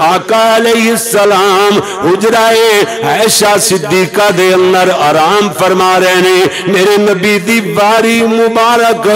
آقا علیہ السلام، حجرائے عیشہ صدیقہ دے اندر آرام فرما رہے نے۔ میرے نبی دی باری مبارک،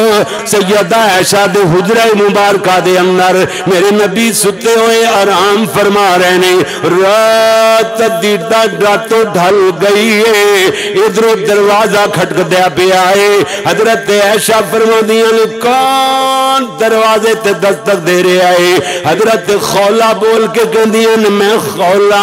سیدہ عیشہ دے حجرائے مبارکہ دے اندر میرے نبی ستے ہوئے آرام فرما رہے نے۔ رات دیدہ راتوں ڈھل گئی ہے۔ ادھر دروازہ کھٹک دیا پہ آئے حضرت عیشہ فرما دیا نے، کون دروازے تے دستک دے رہے آئے حضرت خولا بول کے کہہ نے میں خولا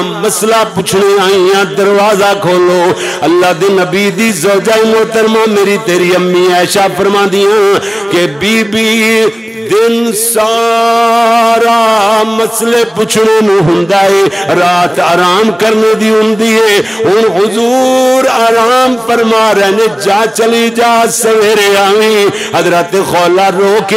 مسئلہ پوچھنے آئی ہاں دروازہ کھولو۔ اللہ دی نبی دی زوجہ محترمہ، میری تیری امی عیشہ فرما دیا کہ بی بی دن سارا مسئلے پچھنے نو ہندائے رات آرام کرنے دی ہندی ہے۔ ان حضور آرام فرما رہنے جا چلی جا، سویرے آئیں حضرت خولا رو کے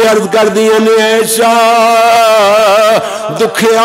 عرض کر دیا نے دکھے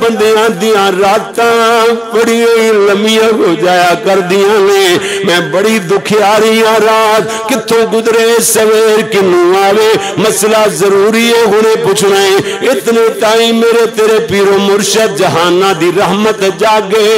بندیاں دیاں راتاں۔ بڑی لمیاں ہو جایا کر دیا نے۔ میں بڑی دکھے آ ہوں ہاں رات۔ کتوں گدرے سویر کنو آوے مسئلہ ضروری ہے ہونے پوچھنا ہے۔ اتنے ٹائم میرے تیرے پیر و مرشد جہانہ دی رحمت جاگے۔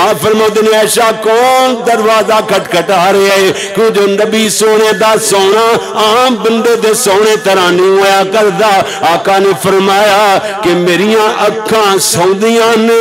آپ فرمود نے ایشا کون دروازہ کھٹ کھٹ آ رہے کیوں جو نبی سونے دا سونا عام بندے دے سونے طرح نہیں ہوا کردہ آقا نے فرمایا کہ میریاں اکھاں سوندیاں نے،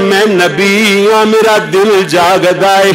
میں نبی ہاں میرا دل جاگ دائے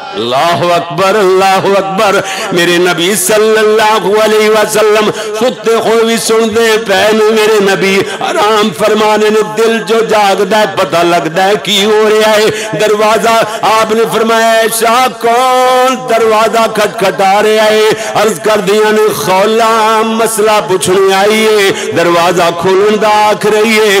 اللہ اکبر اللہ اکبر۔ میرے نبی صلی اللہ علیہ وسلم ستے خوی سن دے پہن میرے نبی۔ آرام فرمانے نے دل جو جاگ دے پتہ لگ دے کی ہو رہا ہے۔ دروازہ آپ نے فرمایا ایشا کون دروازہ کھٹ کھٹ آ رہا ہے؟ عرض کر دیا نے، خولا مسئلہ پوچھنے آئی ہے۔ دروازہ کھولن دا آکھ رہی ہے۔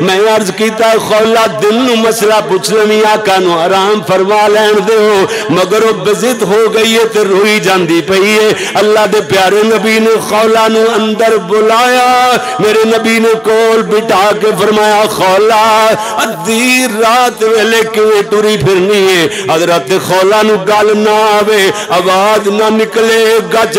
میں عرض کیتا ہے، خولا دل نو مسئلہ پوچھ لمی آقا نو آرام فرما لین دے ہو۔ مگر وہ بزد ہو گئی ہے تو روئی جاندی پئی ہے۔ اللہ دے پیارے نبی نے خولا نو اندر بلایا۔ میرے نبی نے کول بٹا کے فرمایا خولا ادھی رات ویلے کیویں ٹری پھرنی ہے؟ حضرت خولا نو گل نہ آوے، آواز نہ نکلے گج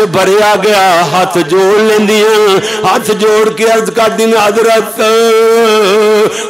بھریا گیا، ہاتھ جوڑ لیندیاں۔ ہاتھ جوڑ کے عرض کر دین حضرت،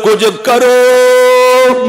کچھ کرو۔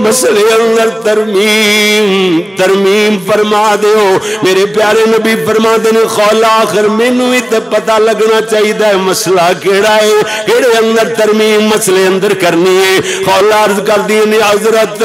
مسئلے اندر ترمیم ترمیم فرما دیو میرے پیارے نبی فرما دینے خولا آخر مینو ہی تے پتہ لگنا چاہیے ہے مسئلہ کیڑا ہے، کیڑے اندر ترمیم مسئلے اندر کرنی ہے۔ خولا عرض کر دینے حضرت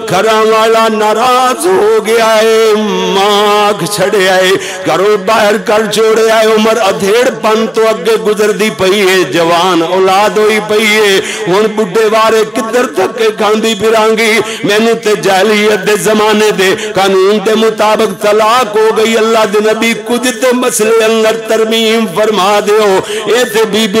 گھران والا ناراض ہو گیا ہے ماغ چھڑے آئے، گھروں باہر کر چھوڑے آئے۔ عمر ادھیڑ پن تو اگے گزر دی پئی ہے، جوان اولاد ہوئی پئی ہے۔ ان بڑھے وارے کدھر تک کے کھاندی پھرانگی میں نے تے جاہلیت دے زمانے دے قانون دے مطابق طلاق ہو گئی۔ اللہ دے نبی کچھ تے مسئلے اندر ترمیم فرما دے ہو اے تے بی بی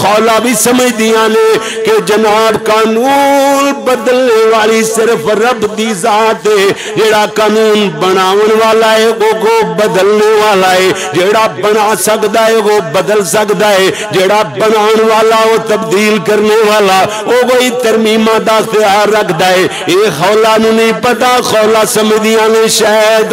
خولا بھی سمجھ دیا نے کہ جناب قانون بدلنے والی صرف رب دی ذات ہے۔ جیڑا قانون بناون والا ہے، وہ کو بدلنے والا ہے۔ جیڑا بنا سکتا ہے، وہ بدل سکتا ہے۔ جیڑا بناون والا، وہ تبدیل کرنے والا۔ وہ وہی ترمیمہ دا اختیار رکھتا ہے۔ یہ خولا نو نہیں پتا، خولا سمجھیاں نے شاید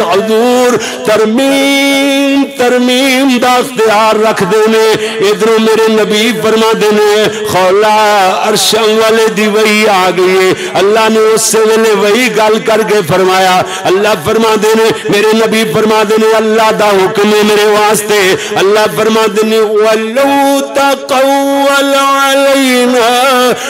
حضور ترمیم ترمیم دا اختیار رکھ دینے۔ ادھر میرے نبی فرما دینے، خولا عرشان والے دی وہی آگئی ہے۔ اللہ نے اس سے ویلے وہی گل کر کے فرمایا۔ اللہ فرما دینے، میرے نبی فرما دینے، اللہ دا حکم ہے میرے واسطے۔ اللہ فرما دینے، وَلَوْ تَقَوَّلْ عَلَيْنَا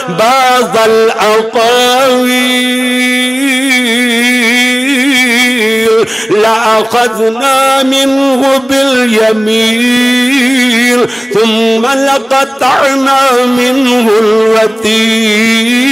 بَعْضَ الْأَقَاوِيلِ لَأَخَذْنَا مِنْهُ بِالْيَمِينِ ثُمَّ لَقَطَعْنَا مِنْهُ الْوَتِيلِ.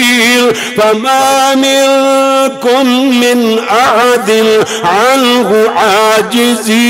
فَمَا مِنْكُمْ مِنْ أَحَدٍ عَنْهُ عَاجِزِينَ.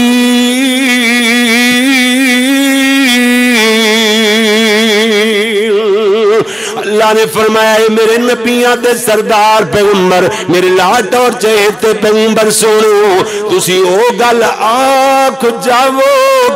اللہ نے فرمایا ہے میرے نبیاں دے سردار پیغمبر، میرے لاٹ اور چہتے پیغمبر سنو، تسی او گل آکھ جاؤ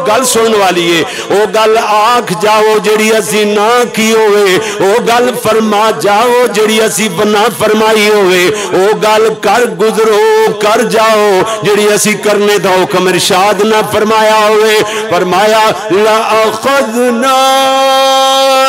گل سن والی ہے او گل آکھ جاؤ جڑی اسی نہ کی ہوئے، او گل فرما جاؤ جڑی اسی بنا فرمائی ہوئے، او گل کر گزرو، کر جاؤ جڑی اسی کرنے دا حکم ارشاد نہ فرمایا ہوئے، فرمایا لا اخذنا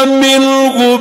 منه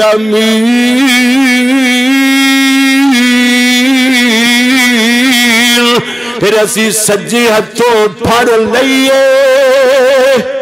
الیمین پھر اسی سجے ہتھوں پھڑ لئیے۔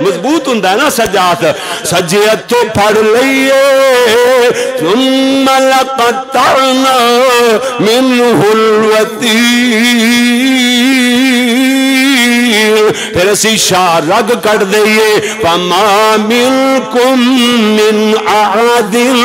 مضبوط ہوں نا سجات سجے ہتھوں پھڑ لئیے۔ ثم لقطعنا منہ الوتیر پھر اسی شاہ رگ کٹ دئیے فما منکم من عادل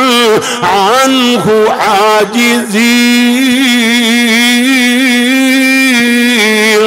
عنہ عاجزیر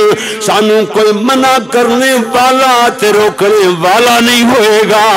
سانو کوئی منع کرنے والا تے روکنے والا نہیں ہوئے گا۔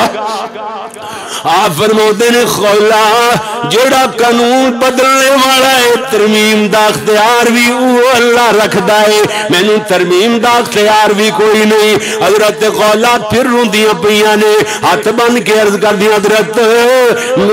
آپ فرموتے نے خولا، جڑا قانون بدلنے والا ہے، ترمیم دا اختیار بھی وہ اللہ رکھدا ہے۔ میں نے ترمیم دا اختیار بھی کوئی نہیں۔ حضرت خولا پھر روندیاں پیاں نے، ہاتھ بن کے عرض کر دیا، حضرت،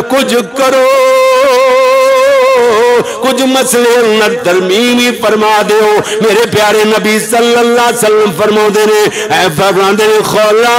کچھ کرو۔ کچھ مسئلے انہر ترمیمی فرما دے ہو میرے پیارے نبی صلی اللہ علیہ وسلم فرما دے نے، اے فرما دے نے خولا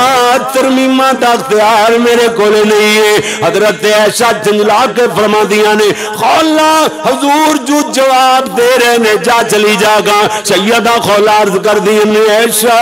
ترمیمہ تا اختیار میرے کولے نہیں ہے۔ حضرت ایشہ جنجلا کے فرما دیا نے خولا حضور جو جواب دے رہے نے، جا چلی جاگا سیدہ خولا عرض کر دی نے ایشہ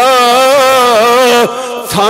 تھا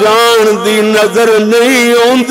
جان دی نظر نہیں ہوں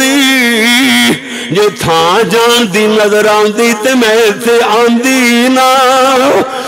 جے جو تھا جان دی نظر آن دی تے میں تے آن دی نا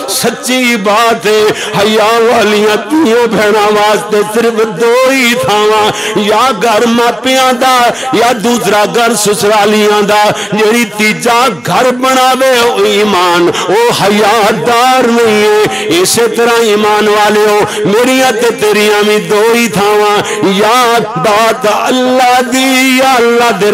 سچی بات ہے۔ حیاء والیاں تیوں بھینا واسطے صرف دو ہی تھاواں۔ یا گھر ماپیاں دا یا دوسرا گھر سسرالیاں دا۔ جیڑی تیجا گھر بناوے او ایمان، او حیاء دار نہیں ہے۔ اسی طرح ایمان والے ہو میری تے تیری ہمیں دو ہی تھاواں۔ یا بات اللہ دی، یا اللہ دے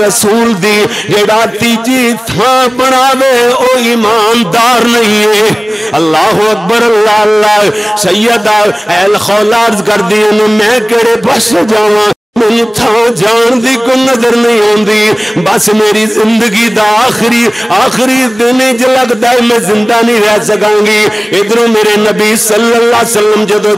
رسول دی۔ جڑا تیجی تھا بناوے او ایماندار نہیں ہے۔ اللہ اکبر اللہ اللہ سیدہ اہل خولارز کر دی انہوں میں کڑے بس جاواں؟ میں تھا جان دی کو نظر نہیں ہوں دی بس میری زندگی دا آخری آخری دینے جو لگتا ہے میں زندہ نہیں رہ سکاں گی ادھروں میرے نبی صلی اللہ علیہ وسلم جدو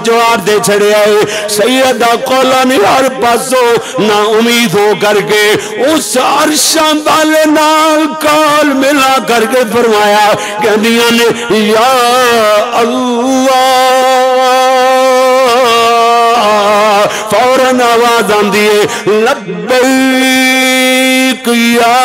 جواب دے چھڑے آئے سیدہ قولا نے ہر پاسو نا امید ہو کر کے اس عرشان والے نال کال ملا کر کے فرمایا کہ دیا نے یا اللہ آواز آن دیئے لبیک یا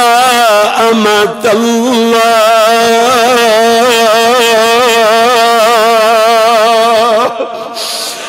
امت اللہ۔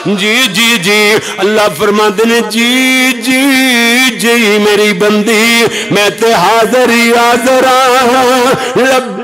جی جی جی اللہ فرما دینے جی جی جی میری بندی، میں تے حاضر ہی حاضر ہاں۔ لبیک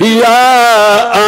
یا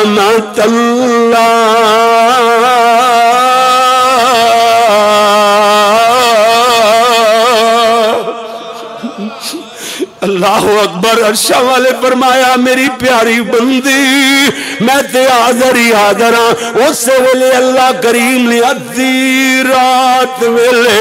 امت اللہ۔ اللہ اکبر عرشہ والے فرمایا میری پیاری بندی میں تے حاضر ہی حاضر ہاں اس سے ویلے اللہ کریم نے ادھی رات ویلے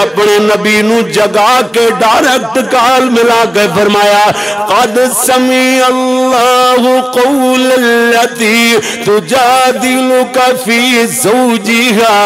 اپنے نبی نو جگا کے ڈائریکٹ کال ملا کے فرمایا قد سمی اللہ قول اللتی تجادلک فی زوجیہا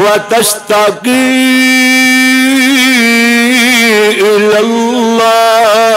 وتشتقی اللہ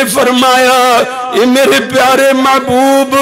نے فرمایا یہ میرے پیارے محبوب،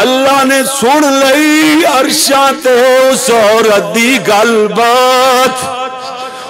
اللہ نے سن لئی عرشاں تے اس عورت دی گل بات۔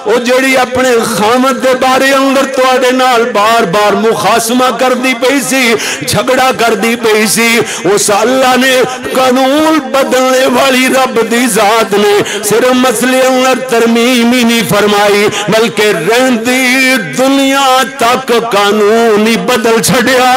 او جڑی اپنے خامد دے بارے اندر تو آڑے نال بار بار مخاسمہ کر دی پئی سی، جھگڑا کر دی پئی سی، اس اللہ نے قانون بدلنے والی رب دی ذات نے صرف مسئلے اندر ترمیم ہی نہیں فرمائی، بلکہ رہندی دنیا تک قانون ہی بدل چھڑیا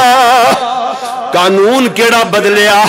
قانون کیڑا بدلیا؟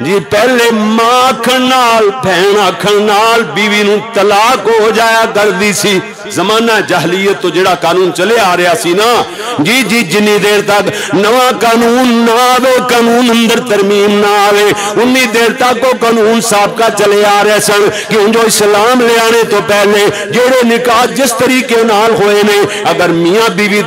جی پہلے ماں کھنال بھینا کھنال بیوی نو طلاق ہو جایا کر دی سی۔ زمانہ جہلیت تو جڑا قانون چلے آ رہا سی نا جی جی جنی دیر تک نوا قانون نہ آوے قانون اندر ترمیم نہ آوے انی دیر تک کو قانون صاحب کا چلے آ رہے سن کہ ان جو اسلام لے آنے تو پہلے جڑے نکاح جس طریقے نال ہوئے نے اگر میاں بیوی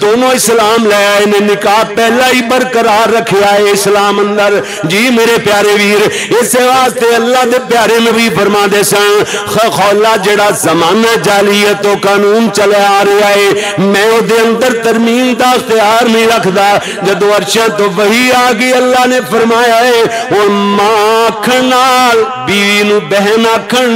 دونوں اسلام لے آئے نے نکاح پہلا ہی برقرار رکھے آئے اسلام اندر جی میرے پیارے ویر اس واسطے اللہ دے پیارے نبی فرما دے سن خولا جڑا زمانہ جالیت تو قانون قانون چلے آ رہا ہے میں او دے اندر ترمیم دا اختیار نہیں رکھدا۔ جدو عرشہ تو وہی آ گئی اللہ نے فرمایا ہے، اور ماں نال، بیوی نو بہن آکھن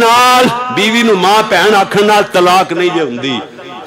نال، بیوی نو ماں بہن آکھن نال طلاق نہیں جے ہوندی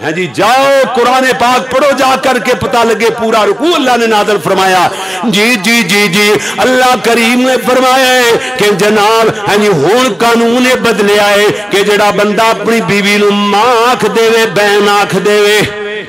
ہاں جی جاؤ، قرآن پاک پڑھو، جا کر کے پتا لگے، پورا رکوع اللہ نے نادل فرمایا۔ جی جی جی جی اللہ کریم نے فرمایا ہے کہ جناب ہاں جی ہون قانون بدلے آئے کہ جڑا بندہ اپنی بیوی نو ماں آکھ دے وے، بہن آکھ دے وے۔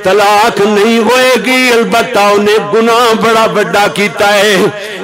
طلاق نہیں ہوئے گی البتہ انہیں گناہ بڑا بڑا کیتا ہے۔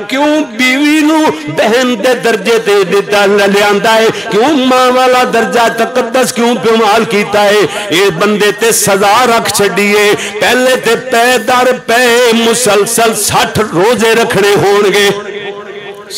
کیوں بیوی نو بہن دے درجے تے دیتا لیاندہ ہے؟ کیوں ماں والا درجہ تقدس کیوں پیمال کیتا ہے؟ یہ بندے تے سزا رکھ چھڑیے پہلے تے پے در پے مسلسل سٹھ روزے رکھنے ہونگے۔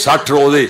سٹھ روزے؟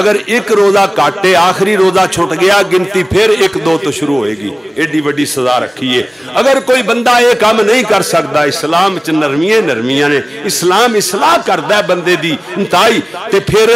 اگر ایک روزہ کاٹے، آخری روزہ چھوٹ گیا، گنتی پھر ایک دو تو شروع ہوئے گی۔ ایڈی وڈی سزا رکھیے اگر کوئی بندہ ایک کام نہیں کر سکتا، اسلام چ نرمیاں نرمیاں نے۔ اسلام اصلاح کردا ہے بندے دی انتہائی۔ تے پھر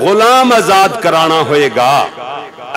غلام آزاد کرانا ہوئے گا۔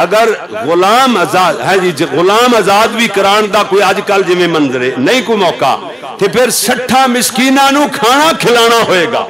اگر غلام آزاد ہے جی غلام آزاد بھی کران دا کوئی آج کل جی میں منظرے، نہیں کوئی موقع۔ تے پھر سٹھا مسکینہ نو کھانا کھلانا ہوئے گا۔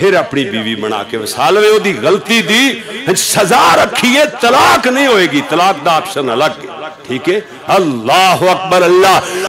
پھر اپنی بیوی بنا کے وسال میں دی غلطی دی سزا رکھیے، طلاق نہیں ہوئے گی، طلاق دا آپشن الگ، ٹھیک ہے؟ اللہ اکبر، اللہ۔